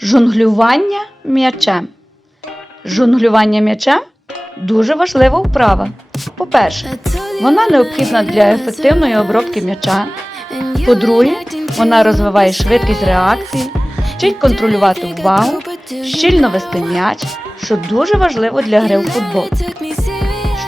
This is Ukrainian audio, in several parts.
Жонглювання м'ячем. Жонглювання м'ячем дуже важлива вправа. По-перше, вона необхідна для ефективної обробки м'яча. По-друге, вона розвиває швидкість реакції, вчить контролювати увагу, щільно вести м'яч, що дуже важливо для гри в футбол.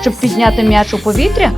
Щоб підняти м'яч у повітря,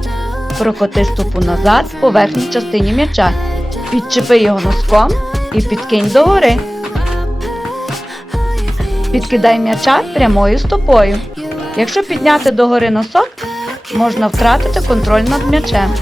прокоти стопу назад по верхній частині м'яча, підчепи його носком і підкинь догори. Підкидай м'яча прямою стопою. Якщо підняти догори носок, можна втратити контроль над м'ячем.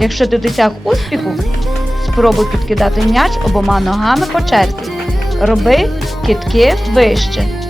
Якщо ти досяг успіху, спробуй підкидати м'яч обома ногами по черзі. Роби кітки вище.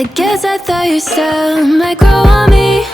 I guess I thought your style might grow on me.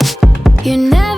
You never.